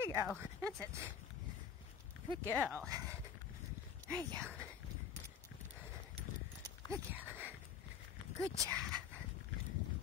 There you go. That's it. Good girl. There you go. Good girl. Good job.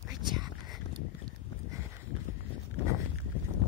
Good job.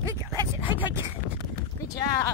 Good girl. That's it. Good, good job.